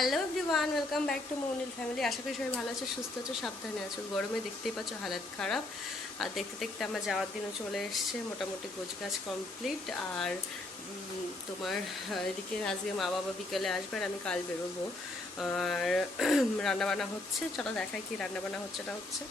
Hello everyone welcome back to Mounil family আশা করি সবাই ভালো আছো, সুস্থ আছো, সাবধানে আছো। গরমে দেখতেই পাচ্ছ হালাত খারাপ। আর দেখতে দেখতে আমার যাওয়ার দিনও চলে এসছে, মোটামুটি গোছ গাছ কমপ্লিট আর তোমার এদিকে আজকে মা বাবা বিকেলে আসবে আর আমি কাল বেরোবো। আর, রান্নাবান্না হচ্ছে, চলো দেখাই কি রান্নাবান্না হচ্ছে না হচ্ছে।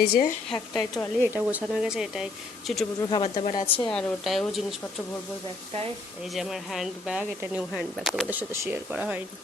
এই যে একটাই ট্রলি এটা গোছানো হয়ে গেছে, এটাই চুটুপুটুর খাবার দাবার আছে, আর ওটায়ও জিনিসপত্র ভরবো ব্যাগটায়। এই যে আমার হ্যান্ড ব্যাগ এটা নিউ হ্যান্ড ব্যাগ তোমাদের সাথে শেয়ার করা হয়নি।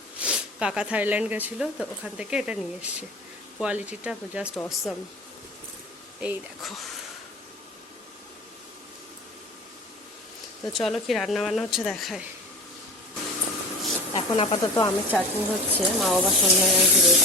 কাকা থাইল্যান্ড গেছিল, তো ওখান থেকে এটা নিয়ে এসছে। কোয়ালিটিটা জাস্ট অসম এই দেখো। তো চলো কি রান্না বান্না হচ্ছে দেখায়। এখন আপাতত আমের চাটনি হচ্ছে মা বাবার সঙ্গে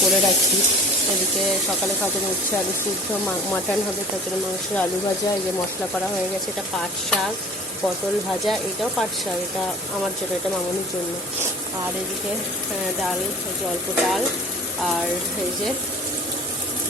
করে রাখি এদিকে সকালে খাওয়াতে উঠছে আলু সিদ্ধ মাটন হবে জন্য মাংস আলু ভাজা, এই যে মশলা করা হয়ে গেছে, এটা পাট শাক, পটল ভাজা, এটাও পাট শাক, এটা আমার জন্য, এটা মামনির জন্য। আর এদিকে ডাল, এই যে অল্প ডাল, আর এই যে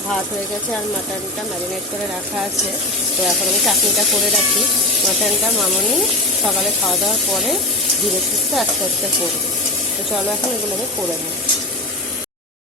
ভাত হয়ে গেছে, আর মাটনটা ম্যারিনেট করে রাখা আছে। তো এখন আমি চাটনিটা করে রাখি। মাটনটা মামনি সকালে খাওয়া দাওয়ার পরে ধীরে সুস্থে আস্তে আস্তে করবে। চলো, এখন এগুলোকে করে নিই।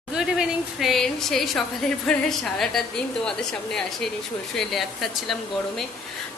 গুড ইভিনিং ফ্রেন্ড সেই সকালের পরে সারাটা দিন তোমাদের সামনে আসেনি। শুয়ে শুয়ে ল্যাদ খাচ্ছিলাম গরমে।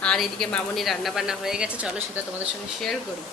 আর এদিকে মামনি রান্না বান্না হয়ে গেছে। চলো, সেটা তোমাদের সঙ্গে শেয়ার করি।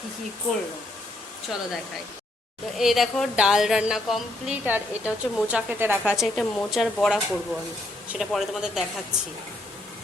কি কি করল? চলো দেখাই। তো এই দেখো, ডাল রান্না কমপ্লিট আর এটা হচ্ছে মোচা কেটে রাখা আছে। একটা মোচার বড়া করব আমি। সেটা পরে তোমাদের দেখাচ্ছি।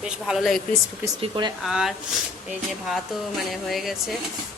বেশ ভালো লাগে ক্রিস্পি ক্রিস্পি করে। আর এই যে ভাতও মানে হয়ে গেছে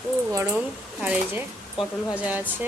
ও গরম। আর এই যে পটল ভাজা আছে,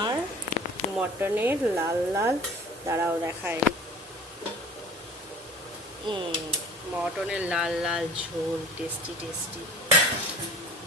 আর মটনের লাল লাল। দাঁড়াও দেখায় মটনের লাল লাল ঝোল টেস্টি টেস্টি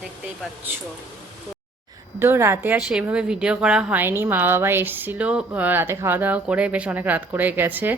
দেখতেই পাচ্ছ। তো রাতে আর সেইভাবে ভিডিও করা হয়নি। মা বাবা এসেছিল রাতে খাওয়া দাওয়া করে বেশ অনেক রাত করে গেছে।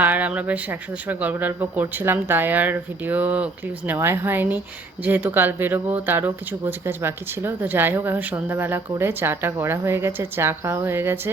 আর আমরা বেশ একসাথে সবাই গল্প টল্প করছিলাম, তাই আর ভিডিও ক্লিপস নেওয়াই হয়নি। যেহেতু কাল বেরোবো, তারও কিছু গোছগাছ বাকি ছিল। তো যাই হোক, এখন সন্ধ্যাবেলা করে চাটা করা হয়ে গেছে, চা খাওয়া হয়ে গেছে।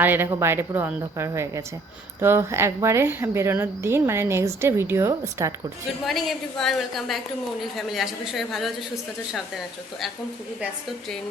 আর এরকম বাইরে পুরো অন্ধকার হয়ে গেছে। তো একবারে বেরোনোর দিন মানে নেক্সট ডে ভিডিও স্টার্ট করছি। Good morning everyone welcome back to Mounil family আশা করি সবাই ভালো আছো, সুস্থ আছো, সাবধান আছো। তো এখন খুবই ব্যস্ত ট্রেন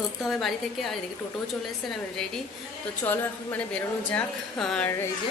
ধরতে হবে বাড়ি থেকে। আর এদিকে টোটোও চলে এসেছেন আমি রেডি তো চলো এখন মানে বেরোনো যাক। আর এই যে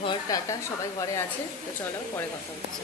ঘর, টাটা, সবাই ঘরে আছে। তো চলো পরে কথা হচ্ছে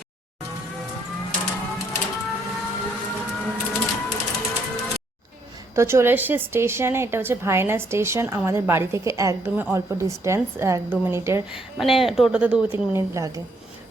তো চলে এসেছি স্টেশনে, এটা হচ্ছে ভাইনা স্টেশন। আমাদের বাড়ি থেকে একদমই অল্প ডিস্টেন্স এক দু মিনিটের মানে টোটোতে দু তিন মিনিট লাগে।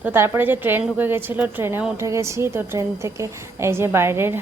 তো তারপরে যে ট্রেন ঢুকে গেছিল, ট্রেনেও উঠে গেছি। তো ট্রেন থেকে এই যে বাইরের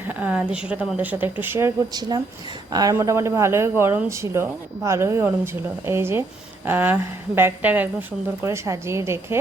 দৃশ্যটা তোমাদের সাথে একটু শেয়ার করছিলাম। আর মোটামুটি ভালোই গরম ছিল, ভালোই গরম ছিল। এই যে ব্যাগটাগ একদম সুন্দর করে সাজিয়ে রেখে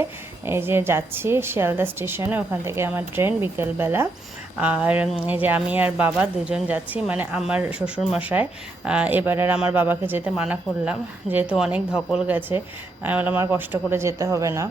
এই যে যাচ্ছি শিয়ালদা স্টেশনে, ওখান থেকে আমার ট্রেন বিকেলবেলা আর এই যে আমি আর বাবা দুজন যাচ্ছি মানে আমার শ্বশুর মশাই এবার আর আমার বাবাকে যেতে মানা করলাম। যেহেতু অনেক ধকল গেছে বললাম আমার কষ্ট করে যেতে হবে না।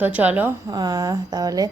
তো চলো তাহলে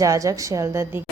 যা যাক শিয়ালদার দিকে।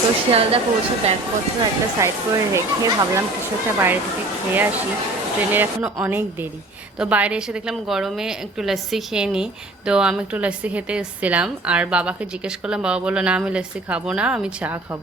তো শিয়ালদা পৌঁছে ব্যাগপত্র একটা সাইড করে রেখে ভাবলাম কিছু একটা বাইরে থেকে খেয়ে আসি। ট্রেনের এখনও অনেক দেরি। তো বাইরে এসে দেখলাম গরমে একটু লস্যি খেয়ে নিই তো আমি একটু লস্যি খেতে এসেছিলাম। আর বাবাকে জিজ্ঞেস করলাম, বাবা বলল, না, আমি লস্যি খাব না, আমি চা খাব।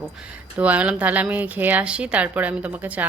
তো আমি বললাম, তাহলে আমি খেয়ে আসি, তারপরে আমি তোমাকে চা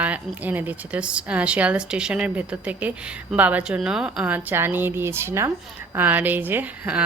এনে দিচ্ছি। তো শিয়ালদা স্টেশনের ভেতর থেকে বাবার জন্য চা নিয়ে দিয়েছিলাম। আর এই যে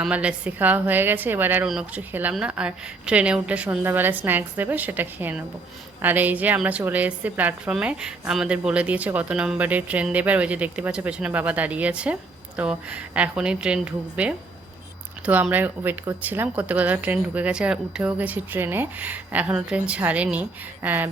আমার লস্যি খাওয়া হয়ে গেছে, এবার আর অন্য কিছু খেলাম না। আর ট্রেনে উঠলে সন্ধ্যাবেলা স্ন্যাক্স দেবে, সেটা খেয়ে নেব। আর এই যে, আমরা চলে এসেছি প্ল্যাটফর্মে। আমাদের বলে দিয়েছে কত নম্বরে ট্রেন দেবে আর ওই যে দেখতে পাচ্ছ, পেছনে বাবা দাঁড়িয়ে আছে। তো এখনই ট্রেন ঢুকবে। তো আমরা ওয়েট করছিলাম, করতে করতে ট্রেন ঢুকে গেছে, আর উঠেও গেছি ট্রেনে। এখনও ট্রেন ছাড়েনি।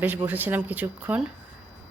বেশ বসেছিলাম কিছুক্ষণ।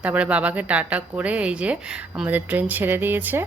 তারপরে বাবাকে টাটা করে এই যে আমাদের ট্রেন ছেড়ে দিয়েছে।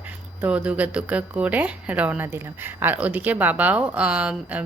তো দুর্গা দুর্গা করে রওনা দিলাম। আর ওদিকে বাবাও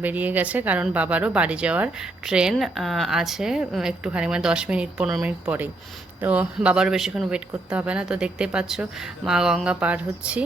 বেরিয়ে গেছে কারণ বাবারও বাড়ি যাওয়ার ট্রেন আছে একটুখানি মানে দশ মিনিট, পনেরো মিনিট পরেই। তো বাবারও বেশিক্ষণ ওয়েট করতে হবে না। তো দেখতে পাচ্ছ, মা গঙ্গা পার হচ্ছি।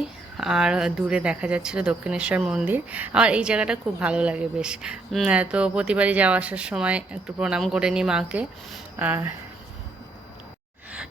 আর দূরে দেখা যাচ্ছিল দক্ষিণেশ্বর মন্দির। আমার এই জায়গাটা খুব ভালো লাগে বেশ। তো প্রতিবারই যাওয়া আসার সময় একটু প্রণাম করে নিই মাকে।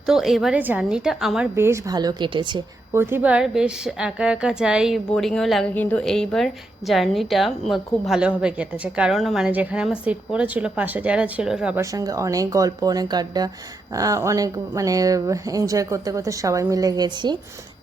তো এবারে জার্নিটা আমার বেশ ভালো কেটেছে। প্রতিবার বেশ একা একা যাই বোরিংও লাগে, কিন্তু এইবার জার্নিটা খুব ভালোভাবে কেটেছে। কারণ মানে যেখানে আমার সিট পড়েছিল, পাশে যারা ছিল, সবার সঙ্গে অনেক গল্প, অনেক আড্ডা অনেক মানে এনজয় করতে করতে সবাই মিলে গেছি।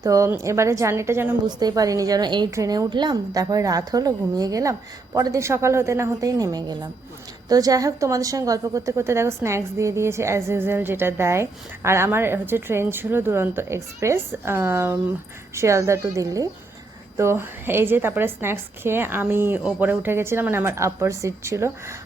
তো এবারে জার্নিটা যেন বুঝতেই পারিনি, যেন এই ট্রেনে উঠলাম, তারপরে রাত হলো, ঘুমিয়ে গেলাম, পরের দিন সকাল হতে না হতেই নেমে গেলাম। তো যাই হোক, তোমাদের সঙ্গে গল্প করতে করতে দেখো স্ন্যাক্স দিয়ে দিয়েছে অ্যাজ ইউজুয়াল যেটা দেয়। আর আমার হচ্ছে ট্রেন ছিল দুরন্ত এক্সপ্রেস শিয়ালদা টু দিল্লি। তো এই যে তারপরে স্ন্যাক্স খেয়ে আমি ওপরে উঠে গেছিলাম মানে আমার আপার সিট ছিল।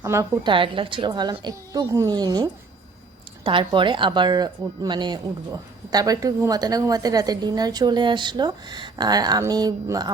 আমার খুব টায়ার্ড লাগছিল, ভাবলাম একটু ঘুমিয়ে নিই। তারপরে আবার মানে উঠবো। তারপর একটু ঘুমাতে না ঘুমাতে রাতে ডিনার চলে আসলো। আর আমি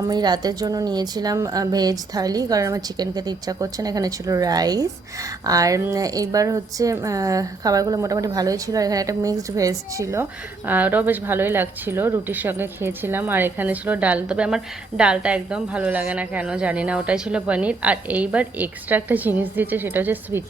আমি রাতের জন্য নিয়েছিলাম ভেজ থালি, কারণ আমার চিকেন খেতে ইচ্ছা করছে না, এখানে ছিল রাইস আর এইবার হচ্ছে খাবারগুলো মোটামুটি ভালোই ছিল এখানে একটা মিক্সড ভেজ ছিল। ওটাও বেশ ভালোই লাগছিল, রুটির সঙ্গে খেয়েছিলাম। আর এখানে ছিল ডাল, তবে আমার ডালটা একদম ভালো লাগে না কেন জানি না, ওটাই ছিল পনির। আর এইবার এক্সট্রা একটা জিনিস দিয়েছে, সেটা হচ্ছে সুইট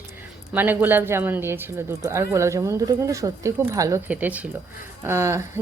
মানে গোলাপ জামুন দিয়েছিল দুটো। আর গোলাপ জামুন দুটো কিন্তু সত্যি খুব ভালো খেতে ছিল।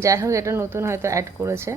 যাই হোক, এটা নতুন হয়তো অ্যাড করেছে।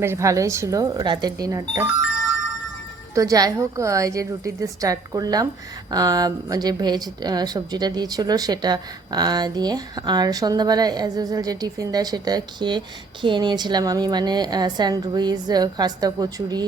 বেশ ভালোই ছিল রাতের ডিনারটা তো যাই হোক এই যে রুটি দিয়ে স্টার্ট করলাম যে ভেজ সবজিটা দিয়েছিল সেটা দিয়ে। আর সন্ধ্যাবেলায় অ্যাজ ইউজুয়াল যে টিফিন দেয় সেটা খেয়ে খেয়ে নিয়েছিলাম আমি মানে স্যান্ডউইচ খাস্তা কচুরি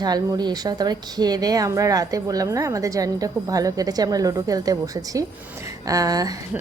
ঝালমুড়ি এসব। তারপরে খেয়ে দিয়ে আমরা রাতে বললাম, না, আমাদের জার্নিটা খুব ভালো কেটেছে, আমরা লুডো খেলতে বসেছি।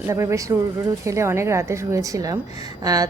তারপরে বেশ লুডো খেলে অনেক রাতে শুয়েছিলাম।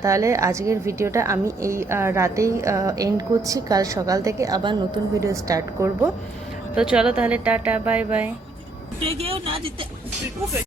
তাহলে আজকের ভিডিওটা আমি এই রাতেই এন্ড করছি। কাল সকাল থেকে আবার নতুন ভিডিও স্টার্ট করব। তো চলো তাহলে টাটা বাই বাই।